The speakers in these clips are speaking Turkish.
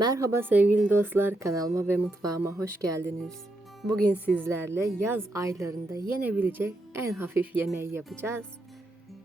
Merhaba sevgili dostlar, kanalıma ve mutfağıma hoş geldiniz. Bugün sizlerle yaz aylarında yenebilecek en hafif yemeği yapacağız.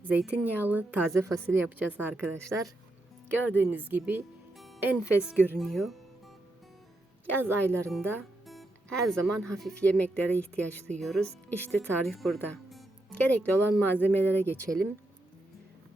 Zeytinyağlı taze fasulye yapacağız arkadaşlar. Gördüğünüz gibi enfes görünüyor. Yaz aylarında her zaman hafif yemeklere ihtiyaç duyuyoruz. İşte tarif burada. Gerekli olan malzemelere geçelim.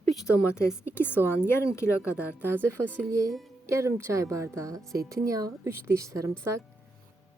3 domates, 2 soğan, yarım kilo kadar taze fasulye, yarım çay bardağı zeytinyağı, 3 diş sarımsak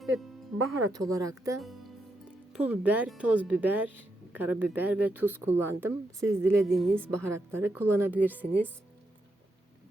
ve baharat olarak da pul biber, toz biber, karabiber ve tuz kullandım. Siz dilediğiniz baharatları kullanabilirsiniz.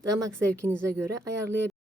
Damak zevkinize göre ayarlayabilirsiniz.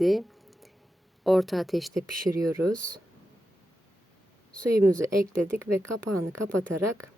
Bizi orta ateşte pişiriyoruz. Suyumuzu ekledik ve kapağını kapatarak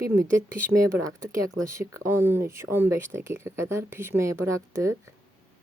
bir müddet pişmeye bıraktık. Yaklaşık 13-15 dakika kadar pişmeye bıraktık.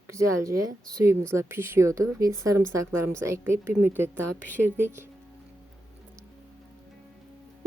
Güzelce suyumuzla pişiyordu. Bir sarımsaklarımızı ekleyip bir müddet daha pişirdik.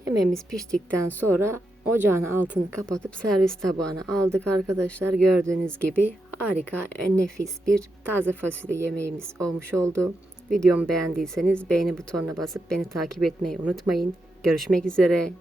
Yemeğimiz piştikten sonra ocağın altını kapatıp servis tabağına aldık arkadaşlar. Gördüğünüz gibi harika, nefis bir taze fasulye yemeğimiz olmuş oldu. Videomu beğendiyseniz beğeni butonuna basıp beni takip etmeyi unutmayın. Görüşmek üzere.